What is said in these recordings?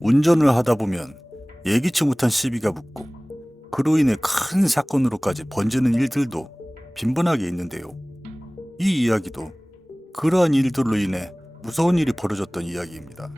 운전을 하다 보면 예기치 못한 시비가 붙고 그로 인해 큰 사건으로까지 번지는 일들도 빈번하게 있는데요. 이 이야기도 그러한 일들로 인해 무서운 일이 벌어졌던 이야기입니다.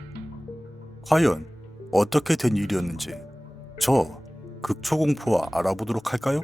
과연 어떻게 된 일이었는지 저 극초공포와 알아보도록 할까요?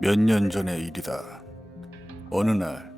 몇 년 전의 일이다. 어느 날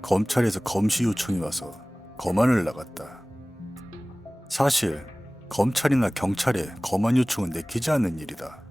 검찰에서 검시 요청이 와서 검안을 나갔다. 사실 검찰이나 경찰에 검안 요청은 내키지 않는 일이다.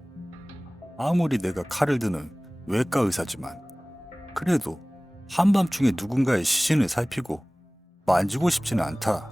아무리 내가 칼을 드는 외과 의사지만 그래도 한밤중에 누군가의 시신을 살피고 만지고 싶지는 않다.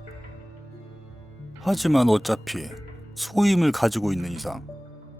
하지만 어차피 소임을 가지고 있는 이상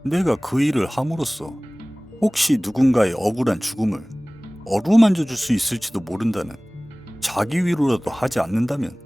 내가 그 일을 함으로써 혹시 누군가의 억울한 죽음을 어루만져 줄 수 있을지도 모른다는 자기 위로라도 하지 않는다면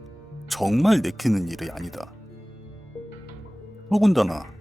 정말 내키는 일이 아니다. 더군다나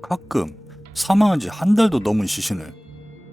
가끔 사망한 지 한 달도 넘은 시신을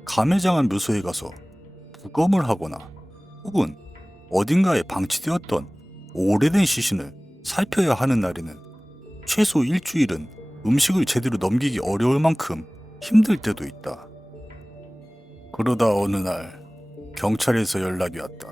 감회장한 묘소에 가서 부검을 하거나 혹은 어딘가에 방치되었던 오래된 시신을 살펴야 하는 날에는 최소 일주일은 음식을 제대로 넘기기 어려울 만큼 힘들 때도 있다. 그러다 어느 날 경찰에서 연락이 왔다.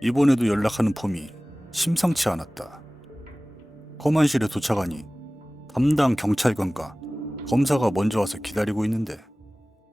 이번에도 연락하는 폼이 심상치 않았다. 검안실에 도착하니 담당 경찰관과 검사가 먼저 와서 기다리고 있는데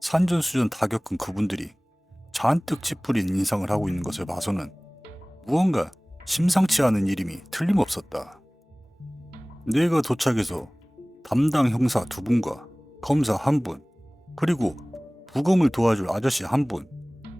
산전수전 다 겪은 그분들이 잔뜩 찌푸린 인상을 하고 있는 것을 봐서는 무언가 심상치 않은 일임이 틀림없었다. 내가 도착해서 담당 형사 두 분과 검사 한 분, 그리고 부검을 도와줄 아저씨 한 분,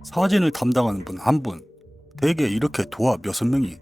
사진을 담당하는 분 한 분, 대개 이렇게 도와 몇섯 명이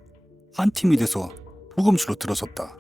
한 팀이 돼서 부검실로 들어섰다.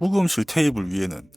부검실 테이블 위에는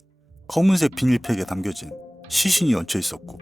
검은색 비닐팩에 담겨진 시신이 얹혀 있었고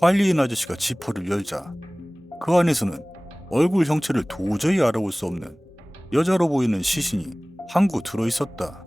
관리인 아저씨가 지퍼를 열자 그 안에서는 얼굴 형체를 도저히 알아볼 수 없는 여자로 보이는 시신이 한구 들어 있었다.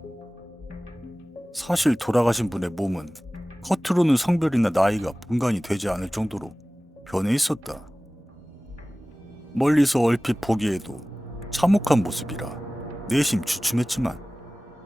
사실 돌아가신 분의 몸은 겉으로는 성별이나 나이가 분간이 되지 않을 정도로 변해 있었다. 멀리서 얼핏 보기에도 참혹한 모습이라 내심 주춤했지만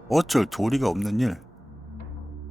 어쩔 도리가 없는 일.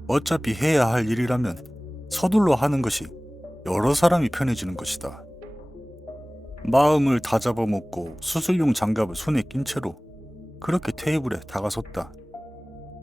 어차피 해야 할 일이라면 서둘러 하는 것이 여러 사람이 편해지는 것이다. 마음을 다 잡아먹고 수술용 장갑을 손에 낀 채로 그렇게 테이블에 다가섰다.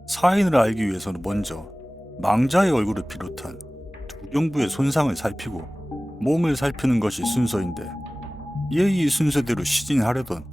사인을 알기 위해서는 먼저 망자의 얼굴을 비롯한 두경부의 손상을 살피고 몸을 살피는 것이 순서인데 예의 순서대로 시진하려던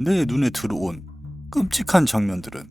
내 눈에 들어온 끔찍한 장면들은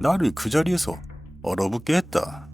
나를 그 자리에서 얼어붙게 했다.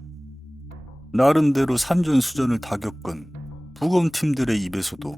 나름대로 산전수전을 다 겪은 부검팀들의 입에서도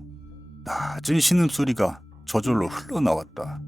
낮은 신음소리가 저절로 흘러나왔다.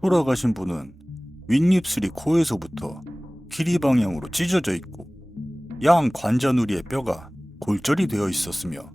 돌아가신 분은 윗입술이 코에서부터 길이 방향으로 찢어져 있고 양 관자누리의 뼈가 골절이 되어 있었으며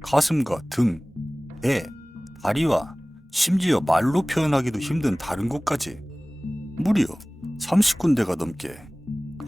가슴과 등, 배, 다리와 심지어 말로 표현하기도 힘든 다른 곳까지 무려 30군데가 넘게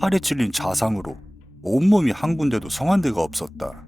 칼에 찔린 자상으로 온몸이 한 군데도 성한 데가 없었다.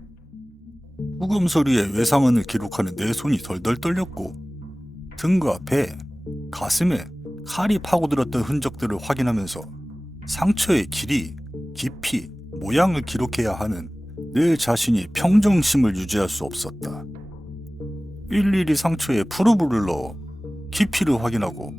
후금 소리에 외상언을 기록하는 내 손이 덜덜 떨렸고 등과 배, 가슴에 칼이 파고들었던 흔적들을 확인하면서 상처의 길이, 깊이, 모양을 기록해야 하는 내 자신이 평정심을 유지할 수 없었다. 일일이 상처에 프로브를 넣어 깊이를 확인하고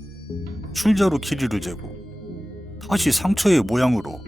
출자로 길이를 재고 다시 상처의 모양으로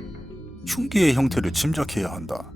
흉기의 형태를 짐작해야 한다.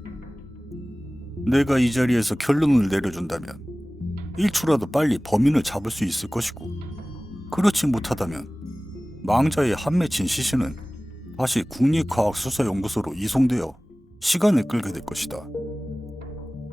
내가 이 자리에서 결론을 내려준다면 1초라도 빨리 범인을 잡을 수 있을 것이고 그렇지 못하다면 망자의 한 맺힌 시신은 다시 국립과학수사연구소로 이송되어 시간을 끌게 될 것이다.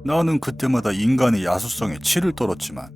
나는 그때마다 인간의 야수성에 치를 떨었지만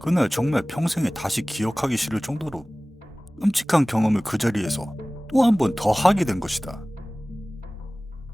그날 정말 평생에 다시 기억하기 싫을 정도로 끔찍한 경험을 그 자리에서 또 한 번 더 하게 된 것이다.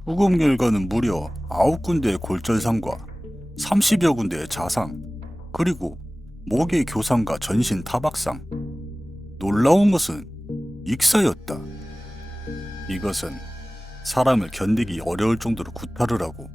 부검 결과는 무려 9군데의 골절상과 30여 군데의 자상, 그리고 목의 교상과 전신 타박상. 놀라운 것은 익사였다. 이것은 사람을 견디기 어려울 정도로 구타를 하고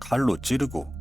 칼로 찌르고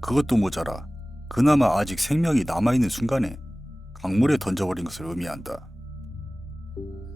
그것도 모자라 그나마 아직 생명이 남아있는 순간에 강물에 던져버린 것을 의미한다.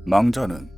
망자는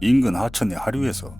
인근 하천의 하류에서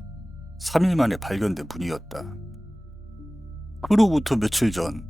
3일 만에 발견된 분이었다. 그로부터 며칠 전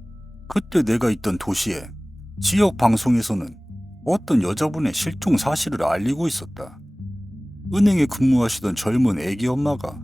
그때 내가 있던 도시에 지역 방송에서는 어떤 여자분의 실종 사실을 알리고 있었다. 은행에 근무하시던 젊은 애기 엄마가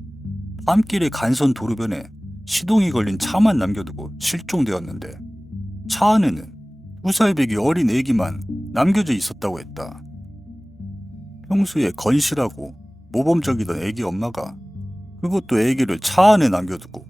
밤길의 간선 도로변에 시동이 걸린 차만 남겨두고 실종되었는데 차 안에는 두 살배기 어린 애기만 남겨져 있었다고 했다. 평소에 건실하고 모범적이던 애기 엄마가 그것도 애기를 차 안에 남겨두고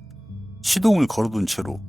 시동을 걸어둔 채로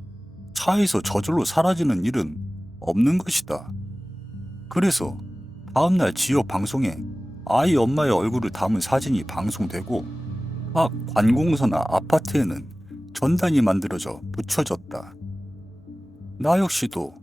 차에서 저절로 사라지는 일은 없는 것이다. 그래서 다음날 지역 방송에 아이 엄마의 얼굴을 담은 사진이 방송되고 각 관공서나 아파트에는 전단이 만들어져 붙여졌다. 나 역시도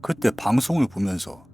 그때 방송을 보면서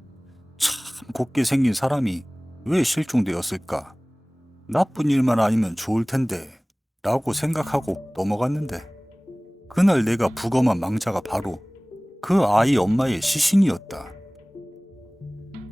참 곱게 생긴 사람이 왜 실종되었을까? 나쁜 일만 아니면 좋을 텐데 라고 생각하고 넘어갔는데 그날 내가 부검한 망자가 바로 그 아이 엄마의 시신이었다.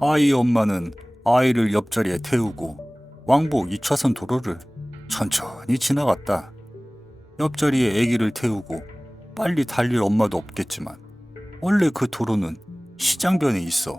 아이 엄마는 아이를 옆자리에 태우고 왕복 2차선 도로를 천천히 지나갔다. 옆자리에 아기를 태우고 빨리 달릴 엄마도 없겠지만 원래 그 도로는 시장변에 있어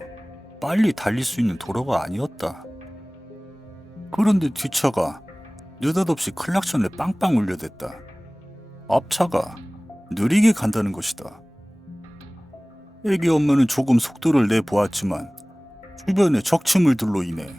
빨리 달릴 수 있는 도로가 아니었다. 그런데 뒷차가 느닷없이 클락션을 빵빵 울려댔다. 앞차가 느리게 간다는 것이다. 애기 엄마는 조금 속도를 내보았지만 주변의 적치물들로 인해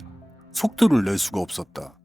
속도를 낼 수가 없었다.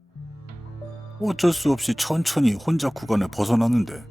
어쩔 수 없이 천천히 혼자 구간을 벗어나는데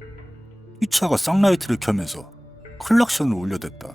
이 차가 쌍라이트를 켜면서 클락션을 울려댔다.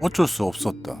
어쩔 수 없었다.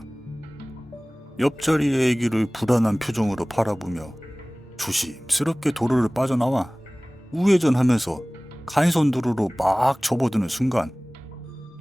옆자리의 애기를 불안한 표정으로 바라보며 조심스럽게 도로를 빠져나와 우회전하면서 간선 도로로 막 접어드는 순간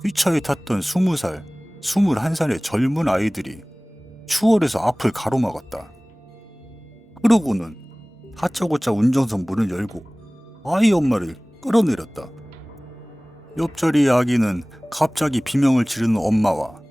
휘차에 탔던 20살, 21살의 젊은 아이들이 추월해서 앞을 가로막았다. 그러고는 다짜고짜 운전석 문을 열고 아이 엄마를 끌어내렸다. 옆자리의 아기는 갑자기 비명을 지르는 엄마와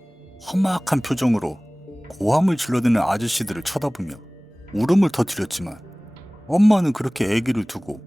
험악한 표정으로 고함을 질러대는 아저씨들을 쳐다보며 울음을 터뜨렸지만 엄마는 그렇게 아기를 두고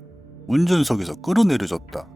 운전석에서 끌어내려졌다.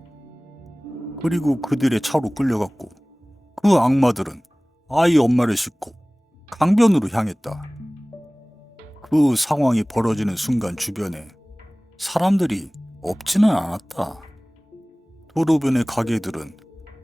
그리고 그들의 차로 끌려갔고 그 악마들은 아이 엄마를 싣고 강변으로 향했다. 그 상황이 벌어지는 순간 주변에 사람들이 없지는 않았다. 도로변의 가게들은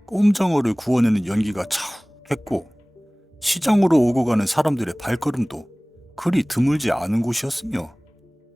꼼장어를 구워내는 연기가 차욱했고 시장으로 오고 가는 사람들의 발걸음도 그리 드물지 않은 곳이었으며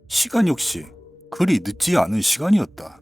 시간 역시 그리 늦지 않은 시간이었다.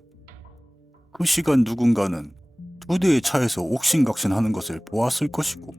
그 시간 누군가는 두 대의 차에서 옥신각신 하는 것을 보았을 것이고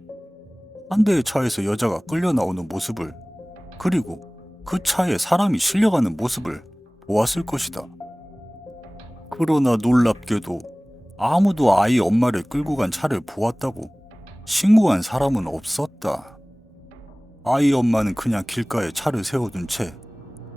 한 대의 차에서 여자가 끌려 나오는 모습을 그리고 그 차에 사람이 실려가는 모습을 보았을 것이다. 그러나 놀랍게도 아무도 아이 엄마를 끌고 간 차를 보았다고 신고한 사람은 없었다. 아이 엄마는 그냥 길가에 차를 세워둔 채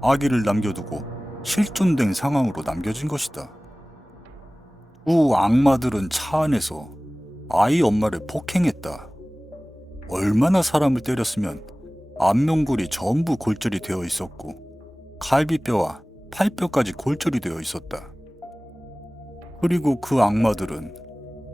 아기를 남겨두고 실존된 상황으로 남겨진 것이다. 두 악마들은 차 안에서 아이 엄마를 폭행했다. 얼마나 사람을 때렸으면 안면골이 전부 골절이 되어 있었고 갈비뼈와 팔뼈까지 골절이 되어 있었다. 그리고 그 악마들은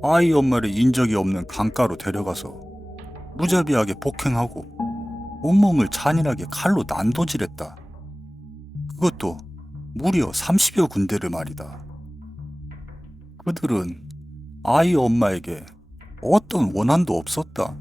아이 엄마를 인적이 없는 강가로 데려가서 무자비하게 폭행하고 온몸을 잔인하게 칼로 난도질했다. 그것도 무려 30여 군데를 말이다. 그들은 아이 엄마에게 어떤 원한도 없었다.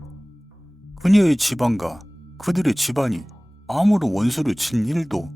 그녀의 집안과 그들의 집안이 아무런 원수를 진 일도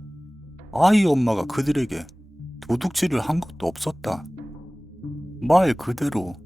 아이 엄마가 그들에게 도둑질을 한 것도 없었다. 말 그대로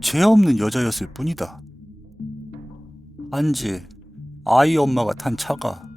죄 없는 여자였을 뿐이다. 단지 아이 엄마가 탄 차가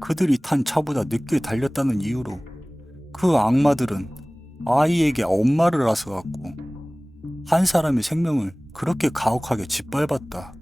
그들이 탄 차보다 늦게 달렸다는 이유로 그 악마들은 아이에게 엄마를 앗아갔고 한 사람의 생명을 그렇게 가혹하게 짓밟았다.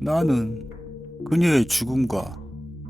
나는 그녀의 죽음과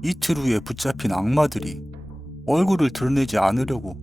이틀 후에 붙잡힌 악마들이 얼굴을 드러내지 않으려고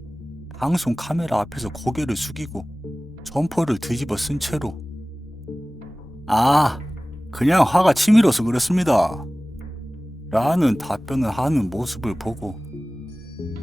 방송 카메라 앞에서 고개를 숙이고 점퍼를 뒤집어 쓴 채로 아, 그냥 화가 치밀어서 그렇습니다. 라는 답변을 하는 모습을 보고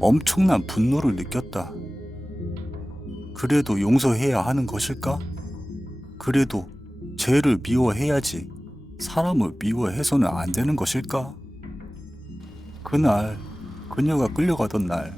엄청난 분노를 느꼈다. 그래도 용서해야 하는 것일까? 그래도 죄를 미워해야지 사람을 미워해서는 안 되는 것일까? 그날 그녀가 끌려가던 날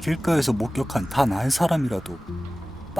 길가에서 목격한 단 한 사람이라도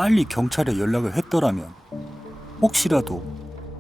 빨리 경찰에 연락을 했더라면 혹시라도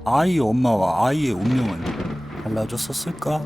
아이의 엄마와 아이의 운명은 달라졌었을까?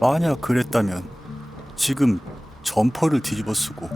만약 그랬다면 지금 점퍼를 뒤집어 쓰고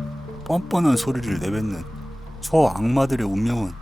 뻔뻔한 소리를 내뱉는 저 악마들의 운명은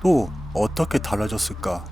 또 어떻게 달라졌을까?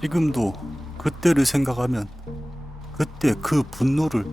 지금도 그때를 생각하면 그때 그 분노를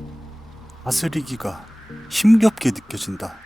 다스리기가 힘겹게 느껴진다.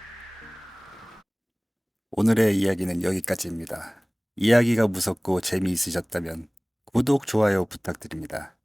오늘의 이야기는 여기까지입니다. 이야기가 무섭고 재미있으셨다면 구독, 좋아요 부탁드립니다.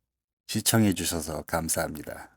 시청해주셔서 감사합니다.